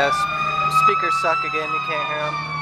Yes. speakers suck again. You can't hear them.